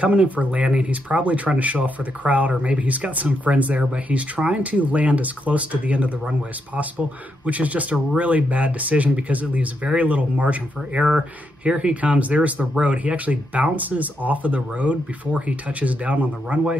coming in for landing. He's probably trying to show off for the crowd, or maybe he's got some friends there, but he's trying to land as close to the end of the runway as possible, which is just a really bad decision because it leaves very little margin for error. Here he comes, there's the road. He actually bounces off of the road before he touches down on the runway.